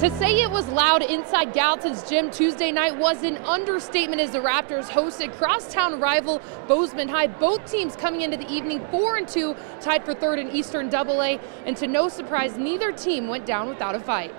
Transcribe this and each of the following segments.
To say it was loud inside Gallatin's gym Tuesday night was an understatement as the Raptors hosted crosstown rival Bozeman High. Both teams coming into the evening 4 and 2, tied for third in Eastern AA, and to no surprise, neither team went down without a fight.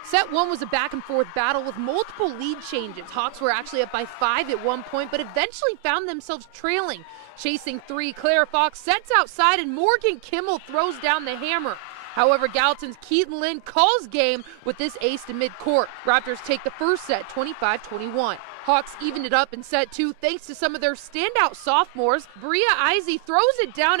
Set one was a back and forth battle with multiple lead changes. Hawks were actually up by five at one point, but eventually found themselves trailing. Chasing three, Clara Fox sets outside and Morgan Kimmel throws down the hammer. However, Gallatin's Keaton Lynn calls game with this ace to midcourt. Raptors take the first set 25 21. Hawks evened it up in set two thanks to some of their standout sophomores. Bria Izey throws it down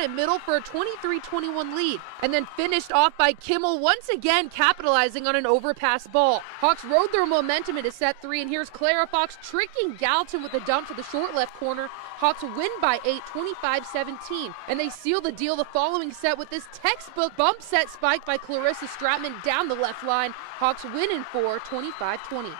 at middle for a 23-21 lead, and then finished off by Kimmel once again capitalizing on an overpass ball. Hawks rode their momentum into set three, and here's Clara Fox tricking Gallatin with a dump to the short left corner. Hawks win by 8, 25-17, and they seal the deal the following set with this textbook bump set spike by Clarissa Stratman down the left line. Hawks win in 4, 25-20.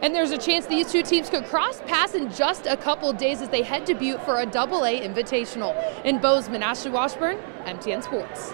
And there's a chance these two teams could cross paths in just a couple days as they head to Butte for a double A invitational. In Bozeman, Ashley Washburn, MTN Sports.